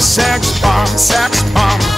sex bomb, sex bomb.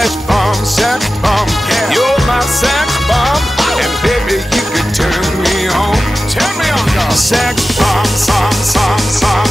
sex bomb, sex bomb. Yeah. You're my sex bomb, oh. and baby you can turn me on. Turn me on, dog. Sex bomb, bomb, bomb, bomb,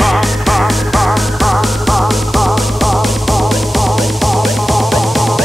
bomb, bomb, bomb, bomb, bomb, bomb, bomb, bomb, bomb, bomb, bomb.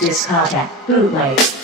Discotheque bootleg.